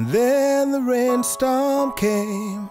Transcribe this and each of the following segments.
Then the rainstorm came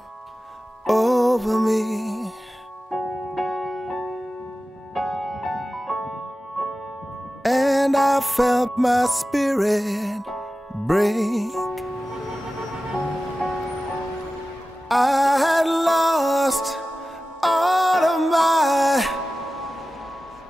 over me. And I felt my spirit break. I had lost all of my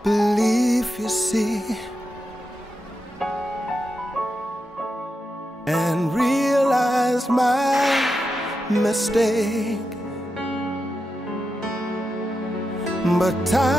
belief, you see, mistake. But time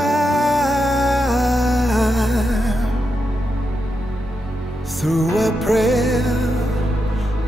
threw a prayer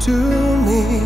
to me,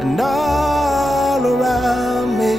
and all around me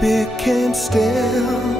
became still.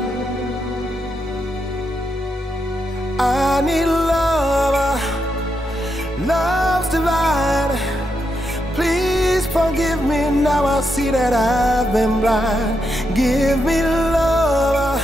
I need now. I see that I've been blind. Give me love,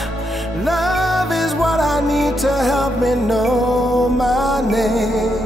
love is what I need to help me know my name.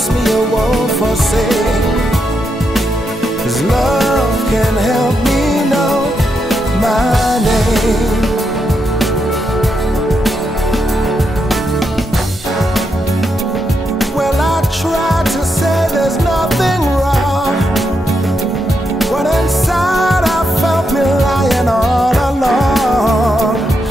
Promise me you won't forsake. Cause love can help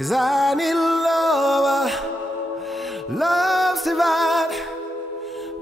Cause I need love, uh, love's divine.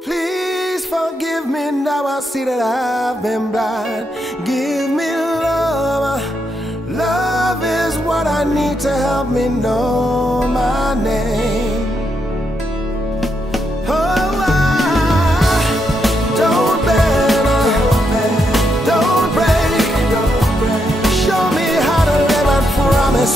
Please forgive me now I see that I've been blind. Give me love, uh, love is what I need to help me know my name.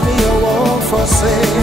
me você.